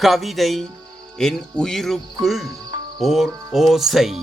கவிதை என் உயிருக்குள் ஓர் ஓசை.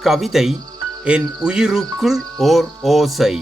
கவிதை என் உயிருக்குள் ஓர் ஓசை.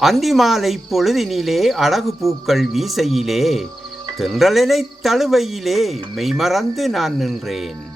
அந்திமாலை பொழுதினிலே அழகு பூக்கள் வீசையிலே தென்றலனை தழுவையிலே மெய்மறந்து நான் நின்றேன்.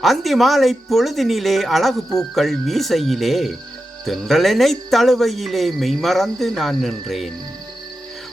அந்தி மாலை பொழுதினிலே அழகு பூக்கள் வீசையிலே தென்றலனை தழுவையிலே மெய்மறந்து நான் நின்றேன்.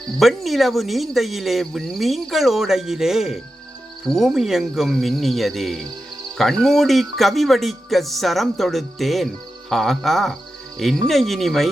வெண்ணிலவு நீந்தையிலே விண்மீன்கள் ஓடையிலே. பூமி எங்கும் மின்னியதே கண்மூடி கவிவடிக்க சரம் தொடுத்தேன். ஆஹா என்ன இனிமை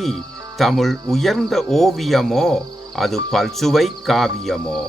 தமிழ் உயர்ந்த ஓவியமோ அது பல்சுவை காவியமோ.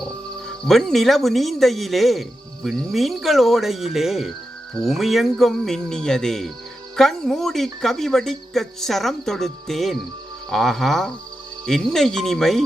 வெண்ணிலவு நீந்தையிலே விண்மீன்கள் ஓடையிலே பூமியெங்கும் மின்னியதே கண் மூடி கவிவடிக்க சரம் தொடுத்தேன். ஆஹா என்ன இனிமை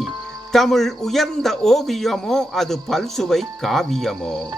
தமிழ் உயர்ந்த ஓவியமோ அது பல்சுவை காவியமோ.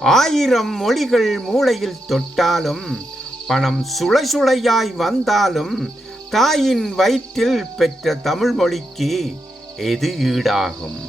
ஆயிரம் மொழிகள் மூளையில் தொட்டாலும் பணம் சுளை சுளையாய் வந்தாலும் தாயின் வயிற்றில் பெற்ற தமிழ் மொழிக்கு எது ஈடாகும்?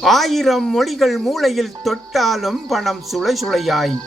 ஆயிரம் மொழிகள் மூளையில் தொட்டாலும் பணம் சுளை சுளையாய்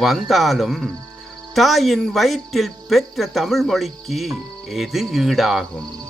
வந்தாலும் தாயின் வயிற்றில் பெற்ற தமிழ் மொழிக்கு எது ஈடாகும்?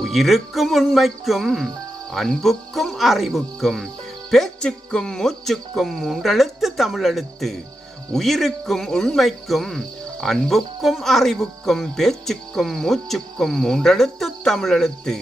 உயிருக்கும் உண்மைக்கும் அன்புக்கும் அறிவுக்கும் பேச்சுக்கும் மூச்சுக்கும் மூன்றெழுத்து தமிழெழுத்து. உயிருக்கும் உண்மைக்கும் அன்புக்கும் அறிவுக்கும் பேச்சுக்கும் மூச்சுக்கும் மூன்றெழுத்து தமிழெழுத்து.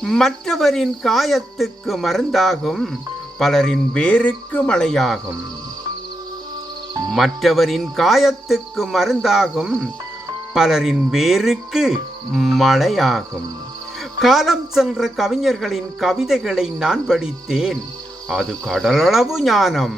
மற்றவரின் காயத்துக்கு மருந்தாகும் பலரின் வேருக்கு மழையாகும். மற்றவரின் காயத்துக்கு மருந்தாகும் பலரின் வேருக்கு மழையாகும். காலம் சென்ற கவிஞர்களின் கவிதைகளை நான் படித்தேன். அது கடலளவு ஞானம்.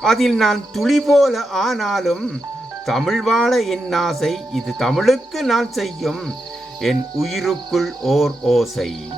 அதில் நான் துளி போல ஆனாலும் தமிழ் வாழ என் ஆசை இது தமிழுக்கு நான் செய்யும் என் உயிருக்குள் ஓர் ஓசை.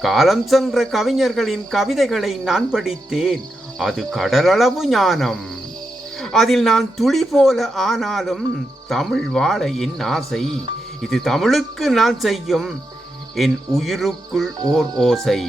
காலம் சென்ற கவிஞர்களின் கவிதைகளை நான் படித்தேன். அது கடலளவு ஞானம். அதில் நான் துளி போல ஆனாலும் தமிழ் வாழ என் ஆசை இது தமிழுக்கு நான் செய்யும் என் உயிருக்குள் ஓர் ஓசை.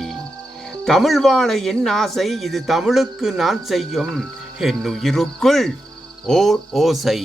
தமிழ் வாழ என் ஆசை இது தமிழுக்கு நான் செய்யும். என் உயிருக்குள் ஓர் ஓசை.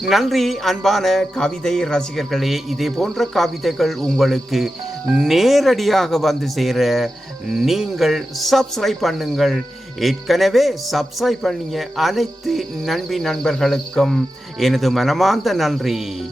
நன்றி அன்பான கவிதை ரசிகர்களே இதே போன்ற கவிதைகள் உங்களுக்கு நேரடியாக வந்து சேர நீங்கள் சப்ஸ்கிரைப் பண்ணுங்கள். ஏற்கனவே சப்ஸ்கிரைப் பண்ணிய அனைத்து நண்பி நண்பர்களுக்கும் எனது மனமார்ந்த நன்றி.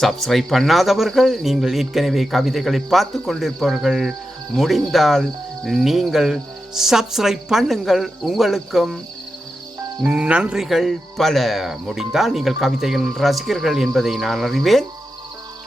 சப்ஸ்கிரைப் பண்ணாதவர்கள் நீங்கள் ஏற்கனவே கவிதைகளை பார்த்து கொண்டிருப்பவர்கள் முடிந்தால் நீங்கள் சப்ஸ்கிரைப் பண்ணுங்கள். உங்களுக்கும் நன்றிகள் பல. முடிந்தால் நீங்கள் கவிதையின் ரசிகர்கள் என்பதை நான் அறிவேன்.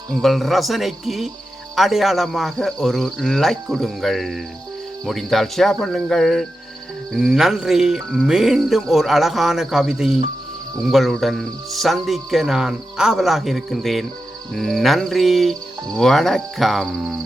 உங்கள் ரசனைக்கு அடையாளமாக ஒரு லைக் கொடுங்கள். முடிந்தால் ஷேர் பண்ணுங்கள். நன்றி. மீண்டும் ஒரு அழகான கவிதை உங்களுடன் சந்திக்க நான் ஆவலாக இருக்கின்றேன். நன்றி வணக்கம்.